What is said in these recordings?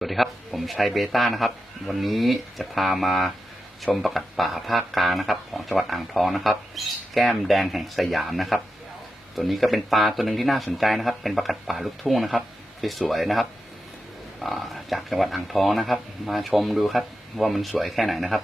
สวัสดีครับ ผมชัยเบต้านะครับ วันนี้จะพามาชมประกัดป่าภาคกลางนะครับ ของจังหวัดอ่างทองนะครับ แก้มแดงแห่งสยามนะครับ ตัวนี้ก็เป็นปลาตัวหนึ่งที่น่าสนใจนะครับ เป็นประกัดป่าลูกทุ่งนะครับสวยๆนะครับาจากจังหวัดอ่างทองนะครับ มาชมดูครับว่ามันสวยแค่ไหนนะครับ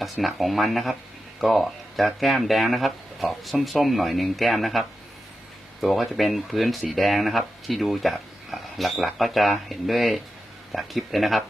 ลักษณะของมันนะครับ ก็จะแก้มแดงนะครับ ออกส้มๆหน่อยหนึ่งแก้มนะครับ ตัวก็จะเป็นพื้นสีแดงนะครับ ที่ดูจากาหลักๆก็จะเห็นด้วย จากคลิปเลยนะครับ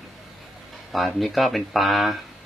ปลาตัวนี้ก็เป็นปลา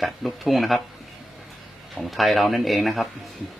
กัดลูกทุ่งนะครับ ของไทยเรานั่นเองนะครับ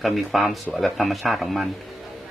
ก็มีความสวยแบบธรรมชาติของมัน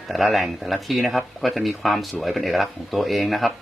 แต่ละแหล่งแต่ละที่นะครับ ก็จะมีความสวยเป็นเอกลักษณ์ของตัวเองนะครับ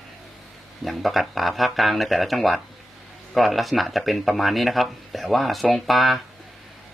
อย่างประกัดป่าภาคกลางในแต่ละจังหวัด ก็ลักษณะจะเป็นประมาณนี้นะครับ แต่ว่าทรงปลา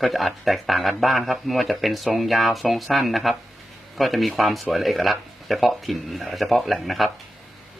ก็จะอาจแตกต่างกันบ้างครับไม่ว่าจะเป็นทรงยาวทรงสั้นนะครับ ก็จะมีความสวยและเอกลักษณ์ เฉพาะถิ่นเฉพาะแหล่งนะครับ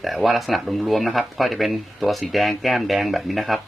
แต่ว่าลักษณะรวมๆนะครับ ก็จะเป็นตัวสีแดงแก้มแดงแบบนี้นะครับ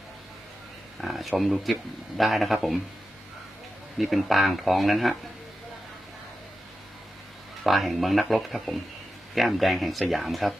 ชมดูคลิปได้นะครับ ผม นี่เป็นปาอ่างทองแล้วนะฮะปลาแห่งเมืองนักรบครับผม แก้มแดงแห่งสยามครับ